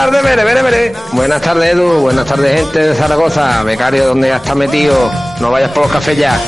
tardes, vere, vere, vere. Buenas tardes, Edu. Buenas tardes, gente de Zaragoza. Becario, donde ya está metido. No vayas por los cafés ya.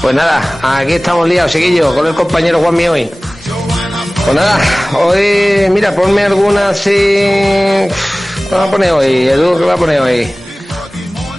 Pues nada, aquí estamos liados, chiquillos, con el compañero Juanmi hoy. Pues nada, hoy, mira, ponme alguna así. ¿Qué a poner hoy, Edu? ¿Qué va a poner hoy?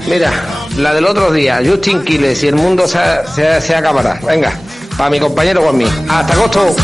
Mira, la del otro día, Justin Quiles y el mundo se, se, se acabará. Venga, para mi compañero Juanmi. Hasta agosto.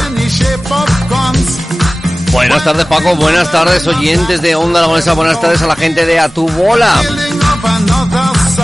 Buenas tardes, Paco. Buenas tardes, oyentes de Onda Aragonesa. Buenas tardes a la gente de A Tu Bola.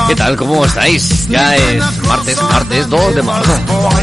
¿Qué tal? ¿Cómo estáis? Ya es martes, martes 2 de marzo.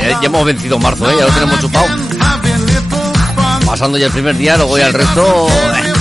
Ya, ya hemos vencido marzo, ¿eh? Ya lo tenemos chupado. Pasando ya el primer día, luego ya el resto... eh,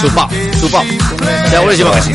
chupado, chupado. Segurísimo que sí.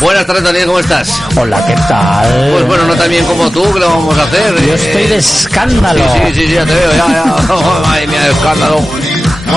Buenas tardes, Daniel. ¿Cómo estás? Hola, ¿qué tal? Pues bueno, no tan bien como tú, que lo vamos a hacer? Yo Eh, estoy de escándalo. Sí, sí, sí, ya te veo, ya, ya. Madre mía, escándalo.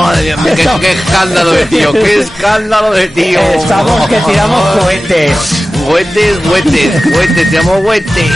Madre mía, qué, qué escándalo de tío, qué escándalo de tío. Estamos que tiramos cohetes. Huetes, huetes, te llamo huetes.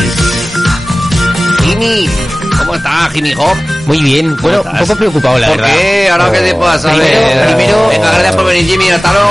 Jimmy, ¿cómo estás, Jimmy Hop? Muy bien. Bueno, un poco preocupado, la ¿Por verdad. qué? ¿Ahora qué te pasa? Primero- primero- Venga, gracias por venir, Jimmy, hasta luego.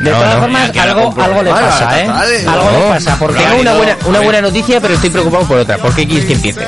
De todas no, formas, algo, algo le pasa, ¿eh? Algo no. le pasa. Porque una buena, una buena noticia, pero estoy preocupado por otra. ¿Por qué quieres que empiece?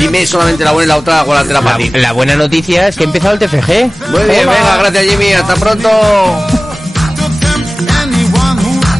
Dime solamente la buena y la otra, con la tela para ti. La, buena noticia es que ha empezado el TFG. Muy bien, Hola. venga, gracias, Jimmy, hasta pronto.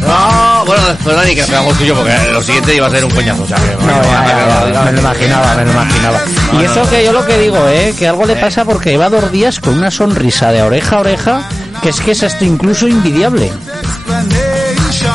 No, bueno, pues Dani, que esperamos tuyo, porque lo siguiente iba a ser un coñazo, o sea que... No, ya, ya, ya, me lo imaginaba, me lo imaginaba. Y eso que yo lo que digo, ¿eh? Que algo le pasa porque lleva dos días con una sonrisa de oreja a oreja, que es que es hasta incluso invidiable.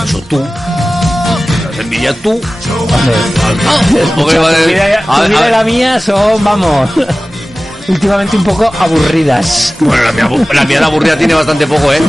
Eso tú. Envidia tú. Porque vida, a tu ver, vida a y ver. la mía son, vamos, últimamente un poco aburridas. Bueno, la mía, la mía de aburrida tiene bastante poco, ¿eh?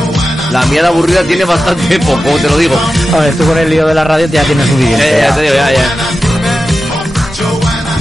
La mía de aburrida tiene bastante poco, te lo digo. A ver, tú con el lío de la radio ya tienes suficiente. Eh, ya te digo, ya, ya.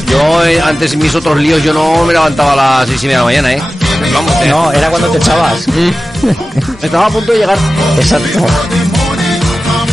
Yo, eh, antes mis otros líos, yo no me levantaba a las seis y media de la mañana, ¿eh? Vamos, eh. No, era cuando te echabas. Estaba a punto de llegar. Exacto.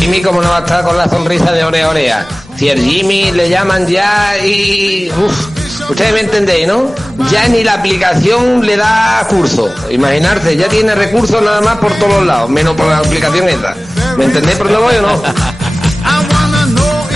Jimmy, como no va a estar con la sonrisa de orea a orea. Si el Jimmy le llaman ya y... Uf, ustedes me entendéis, ¿no? Ya ni la aplicación le da curso. Imaginarse, ya tiene recursos nada más por todos los lados, menos por la aplicación esa. ¿Me entendéis por dónde voy o no?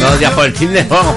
No, ya por el fin de... Vamos.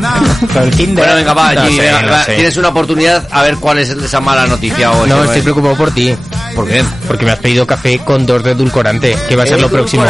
Con el Tinder. Bueno, venga, va, No Jimmy, sé, venga, no va, sé. tienes una oportunidad a ver cuál es esa mala noticia o No, estoy preocupado por ti. ¿Por qué? Porque me has pedido café con dos de edulcorante. ¿Qué va a ser lo próximo?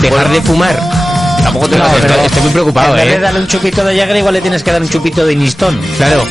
Dejar de fumar. Tampoco te No, lo pero estoy muy preocupado, En vez de ¿eh? darle un chupito de Jagger, igual le tienes que dar un chupito de Nistón. Claro.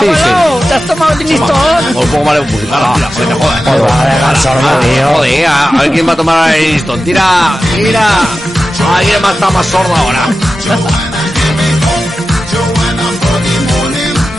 Sí, sí. ¿Te has tomado el Nistón? O pongo mal musical, tira, joder, a ver, a, a ver quién va a tomar el listón. Tira, tira. Alguien más está más sordo ahora.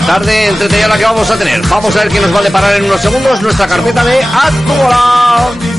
Tarde entretenida la que vamos a tener. Vamos a ver qué nos va a deparar en unos segundos nuestra carpeta de Actualidad.